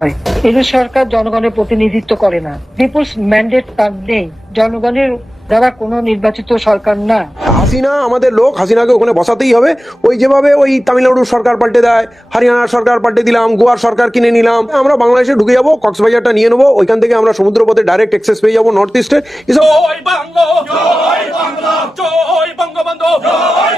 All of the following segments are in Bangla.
হয়। এই সরকার জনগণের প্রতিনিধিত্ব করে না। পিপুলস ম্যান্ডেট তার নেই। জনগণের দ্বারা কোনো নির্বাচিত সরকার না। হাসিনা আমাদের লোক হাসিনাকে ওখানে বসাতেই হবে। ওই যেভাবে ওই তামিলনাড়ুর সরকার পাল্টে দেয় হরিয়ানার সরকার পাল্টে দিলাম গোয়ার সরকার কিনে নিলাম আমরা বাংলাদেশে ঢুকে যাব কক্সবাজারটা নিয়ে নেব ওইখান থেকে আমরা সমুদ্রপথে ডাইরেক্ট অ্যাক্সেস পেয়ে যাব নর্থ ইস্টে এসব জয় বাংলা জয় বাংলা জয় বঙ্গবন্ধু জয়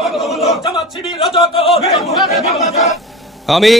বঙ্গবন্ধু জামাত শিবির রাজাকার আমি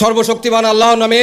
সর্বশক্তিমান আল্লাহ নামে।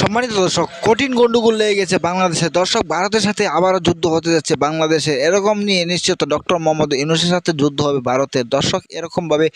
সম্মানিত দর্শক, কঠিন গন্ডগোল লেগে গেছে বাংলাদেশে দর্শক। ভারতের সাথে আবারও যুদ্ধ হতে যাচ্ছে বাংলাদেশে। এরকম নিয়ে নিশ্চিত ডক্টর মোহাম্মদ ইউনুসের সাথে যুদ্ধ হবে ভারতের। দর্শক, এরকমভাবে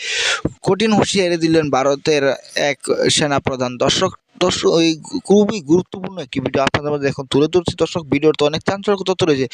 কঠিন হুঁশিয়ারি দিলেন ভারতের এক সেনাপ্রধান। দর্শক দর্শক ওই খুবই গুরুত্বপূর্ণ একটি ভিডিও আপনাদের মধ্যে এখন তুলে ধরছি। দর্শক ভিডিওতে অনেক চাঞ্চল্য তথ্য রয়েছে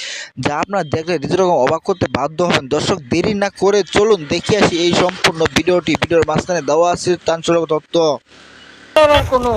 যা আপনারা দেখলে নিজের অবাক করতে বাধ্য হবেন। দর্শক, দেরি না করে চলুন দেখে আসি এই সম্পূর্ণ ভিডিওটি ভিডিওর মাঝখানে দেওয়া আছে চাঞ্চল্য তথ্য। কোনো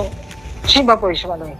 সীমা পরিসীমা নেই।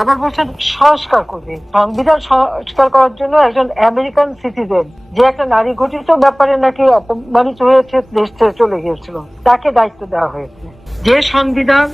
আবার বলছেন, সংস্কার করবে। সংবিধান সংস্কার করার জন্য একজন আমেরিকান সিটিজেন যে একটা নারী ঘটিত ব্যাপারে নাকি অপমানিত হয়েছে, দেশ ছেড়ে চলে গিয়েছিল, তাকে দায়িত্ব দেওয়া হয়েছে। যে সংবিধান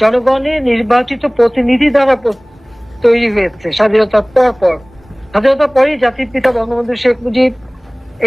জনগণের নির্বাচিত প্রতিনিধি দ্বারা তৈরি হয়েছে স্বাধীনতার পর পর। স্বাধীনতার পরেই জাতির পিতা বঙ্গবন্ধু শেখ মুজিব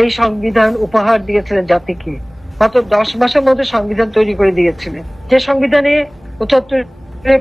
এই সংবিধান উপহার দিয়েছিলেন জাতিকে। মাত্র দশ মাসের মধ্যে সংবিধান তৈরি করে দিয়েছিলেন। যে সংবিধানে পঁচাত্তর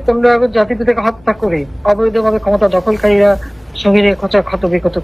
পনেরো আগস্ট জাতির পিতাকে হত্যা করে অবৈধভাবে ক্ষমতা দখলকারীরা সঙ্গীনের খোঁচা ক্ষত বিক্ষত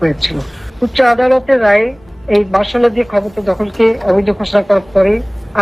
হয়েছিল। উচ্চ আদালতের রায়ে এই মার্শাল দিয়ে ক্ষমতা দখলকে অবৈধ ঘোষণা করার পরে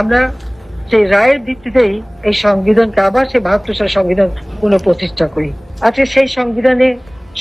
আমরা সেই রায়ের ভিত্তিতেই এই সংবিধানকে আবার সেই বাহাত্তর সংবিধান পুনঃপ্রতিষ্ঠা করি। আজকে সেই সংবিধানে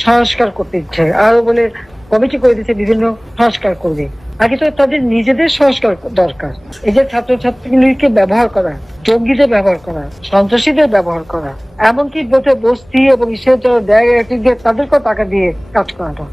সংস্কার করতে ইচ্ছে আরও বলে, কমিটি করে দিচ্ছে বিভিন্ন সংস্কার করবে। আগে তো তাদের নিজেদের সংস্কার দরকার। এই যে ছাত্রছাত্রীগুলিকে ব্যবহার করা, জঙ্গিদের ব্যবহার করা, সন্ত্রাসীদের ব্যবহার করা, এমনকি বলতে বস্তি এবং ইসের যারা তাদেরকেও টাকা দিয়ে কাজ করানো।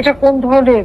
এটা কোন ধরনের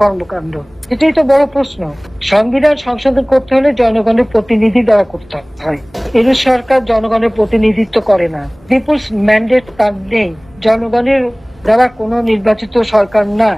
কর্মকাণ্ড? এটাই তো বড় প্রশ্ন। সংবিধান সংশোধন করতে হলে জনগণের প্রতিনিধি দ্বারা করতে হয়। এর সরকার জনগণের প্রতিনিধিত্ব করে না। পিপুলস ম্যান্ডেট তার নেই। জনগণের দ্বারা কোনো নির্বাচিত সরকার না।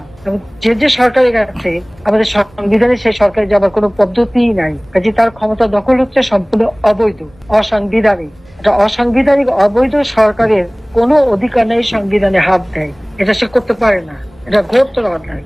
যে যে সরকারের কাছে আমাদের সংবিধানে সেই সরকারে যাবার কোনো পদ্ধতিই নাই। কাজে তার ক্ষমতা দখল হচ্ছে সম্পূর্ণ অবৈধ, অসাংবিধানিক। এটা অসাংবিধানিক, অবৈধ সরকারের কোনো অধিকার নেই সংবিধানে হাত দেয়। এটা সে করতে পারে না। এটা ঘোরতর অন্যায়।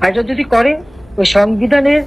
আর যদি করে ওই সংবিধানের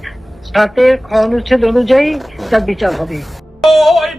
সাথে খ অনুচ্ছেদ অনুযায়ী তার বিচার হবে।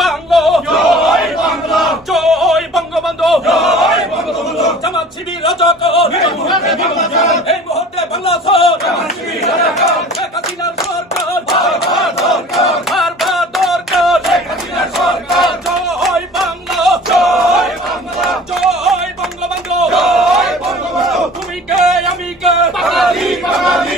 বাংলা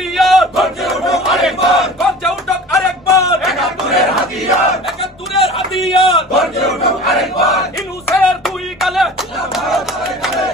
হাতিয়ার। গর্জে আরেকবার। গর্জে আরেকবার। একাত্তরের হাতিয়ার। একাত্তরের হাতিয়ার। গর্জে আরেকবার। ইনুসের দুই গালে।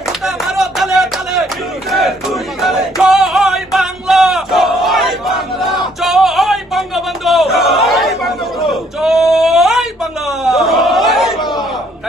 জুতা মারো তালে তালে ইনুসের দুই গালে। জয় বাংলা। জয় বাংলা। জয় বঙ্গবন্ধু। জয় বঙ্গবন্ধু। জয় বাংলা।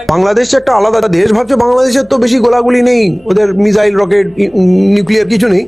বাংলাদেশ একটা আলাদা দেশ ভাবছে। বাংলাদেশের তো বেশি গোলাগুলি নেই। ওদের মিসাইল রকেট নিউক্লিয়ার কিছু নেই।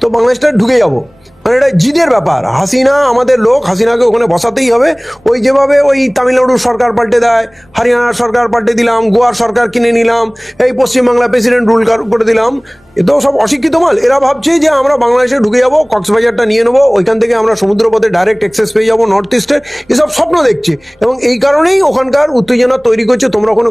তো বাংলাদেশটা ঢুকে যাব। মানে এটা জিদের ব্যাপার। হাসিনা, আমাদের লোক, হাসিনাকে ওখানে বসাতেই হবে। ওই যেভাবে ওই তামিলনাড়ুর সরকার পাল্টে দেয় হরিয়ানার সরকার পাল্টে দিলাম, গোয়ার সরকার কিনে নিলাম, এই পশ্চিমবাংলা প্রেসিডেন্ট রুল করে দিলাম এ তো সব অশিক্ষিত মাল। এরা ভাবছে যে আমরা বাংলাদেশে ঢুকে যাব, কক্সবাজারটা নিয়ে নেব, ওইখান থেকে আমরা সমুদ্রপথে ডাইরেক্ট অ্যাক্সেস পেয়ে যাব নর্থ ইস্টে এসব স্বপ্ন দেখছে। এবং এই কারণেই ওখানকার উত্তেজনা তৈরি করছে, তোমরা ওখানে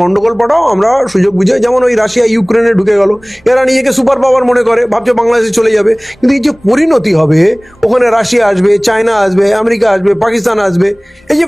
গন্ডগোল পাঠাও, আমরা সুযোগ বুঝে, যেমন ওই রাশিয়া, ইউক্রেনে ঢুকে গেল। এরা নিজেকে সুপার পাওয়ার মনে করে, ভাবছে বাংলাদেশে চলে যাবে। কিন্তু এই যে পরিণতি হবে, ওখানে রাশিয়া আসবে, চায়না আসবে, আমেরিকা আসবে, পাকিস্তান আসবে, এই যে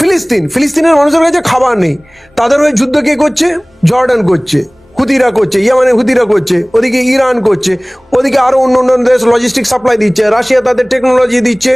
ফিলিস্তিন, ফিলিস্তিনের মানুষের কাছে খাবার নেই। তাদের ওই যুদ্ধ কে করছে? জর্ডান করছে। হুতিরা করছে, ইয়ামানে হুতিরা করছে, ওদিকে ইরান করছে, ওদিকে আরও অন্য অন্য দেশ লজিস্টিক সাপ্লাই দিচ্ছে, রাশিয়া তাদের টেকনোলজি দিচ্ছে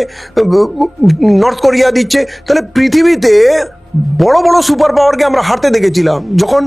নর্থ কোরিয়া দিচ্ছে, তাহলে পৃথিবীতে বড় বড় সুপার পাওয়ারকে আমরা হারতে দেখেছিলাম, যখন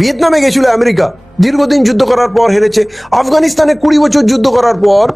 ভিয়েতনামে গেছিল আমেরিকা, দীর্ঘদিন যুদ্ধ করার পর হেরেছে, আফগানিস্তানে কুড়ি বছর যুদ্ধ করার পর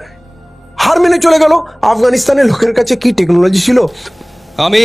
হার মেনে চলে গেল আফগানিস্তানের লোকের কাছে কি টেকনোলজি ছিল? আমি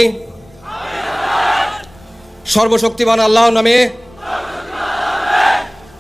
সর্বশক্তিমান আল্লাহ নামে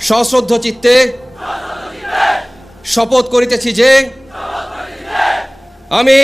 সশ্রদ্ধ চিত্তে শপথ করিতেছি যে আমি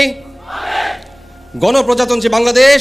গণপ্রজাতন্ত্রী বাংলাদেশ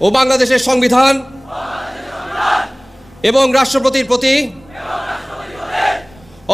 ও বাংলাদেশের সংবিধান এবং রাষ্ট্রপতির প্রতি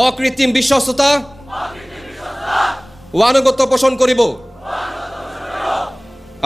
অকৃত্রিম বিশ্বস্ততা ও আনুগত্য পোষণ করিব।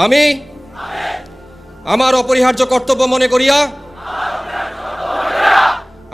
আমি আমার অপরিহার্য কর্তব্য মনে করিয়া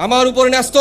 আমার উপর ন্যস্ত।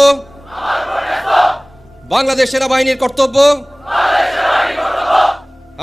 বাংলাদেশ সেনাবাহিনীর কর্তব্য।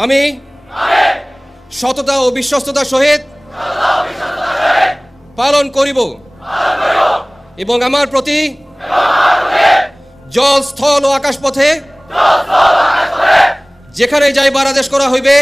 আমি সততা ও বিশ্বস্ততা সহিত পালন করিব এবং আমার প্রতি জল, স্থল ও আকাশ পথে যেখানে যাইবার আদেশ করা হইবে,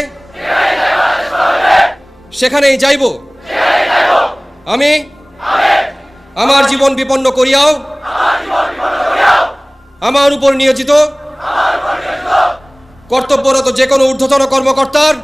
সেখানেই যাইব। আমি আমার জীবন বিপন্ন করিয়াও আমার উপর নিয়োজিত কর্তব্যরত যে কোনো ঊর্ধ্বতন কর্মকর্তার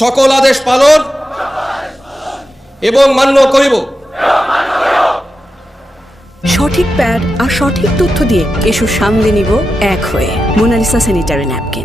সকল আদেশ পালন এবং মান্য করিব। সঠিক প্যাড আর সঠিক তথ্য দিয়ে এসো সামলে নিব এক হয়ে। Monalisa sanitary napkin.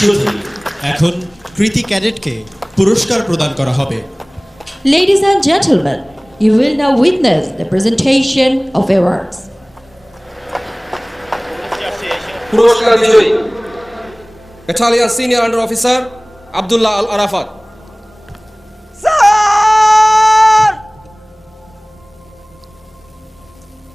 শুধু এখন কৃতি ক্যাডেটকে পুরস্কার প্রদান করা হবে। Ladies and gentlemen, you will now witness the presentation of awards. পুরস্কার বিজয়ী। Battalion senior under officer Abdullah Al Arafat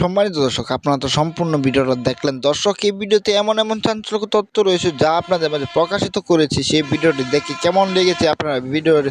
সম্মানিত দর্শক, আপনারা তো সম্পূর্ণ ভিডিওটা দেখলেন। দর্শক, এই ভিডিওতে এমন এমন চাঞ্চল্যক তথ্য রয়েছে যা আপনাদের মাঝে প্রকাশিত করেছি। সেই ভিডিওটি দেখে কেমন লেগেছে আপনারা ভিডিওর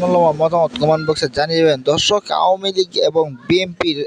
মূল্যবান মতামত কমেন্ট বক্সে জানিয়ে দেবেন। দর্শক, আওয়ামী লীগ এবং বিএনপির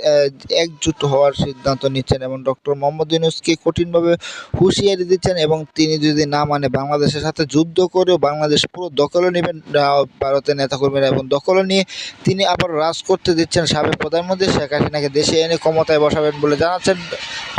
একজুট হওয়ার সিদ্ধান্ত নিচ্ছেন এবং ডক্টর মোহাম্মদ ইউনুসকে কঠিনভাবে হুঁশিয়ারি দিচ্ছেন এবং তিনি যদি না মানে বাংলাদেশের সাথে যুদ্ধ করেও বাংলাদেশ পুরো দখলে নেবেন ভারতের নেতাকর্মীরা এবং দখলে নিয়ে তিনি আবার রাজ করতে দিচ্ছেন সাবেক প্রধানমন্ত্রী শেখ হাসিনাকে। দেশে এনে ক্ষমতায় বসাবেন বলে জানাচ্ছেন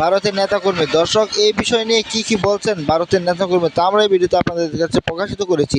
ভারতের নেতাকর্মী। দর্শক, এই বিষয় নিয়ে কি কি বলছেন ভারতের নেতাকর্মী তা আমরা এই ভিডিওতে আপনাদের কাছে প্রকাশিত করেছি।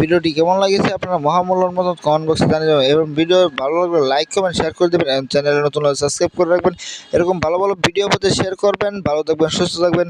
ভিডিওটি কেমন লাগেছে আপনারা মহামূল্যর মতো কমেন্ট বক্সে জানিয়ে যাবেন এবং ভিডিও ভালো লাগলে লাইক কমেন্ট শেয়ার করে দেবেন এবং চ্যানেলে নতুন সাবস্ক্রাইব করে রাখবেন। এরকম ভালো ভালো ভিডিও পেতে শেয়ার করবেন। ভালো থাকবেন, সুস্থ থাকবেন।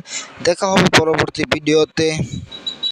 দেখা হবে পরবর্তী ভিডিওতে।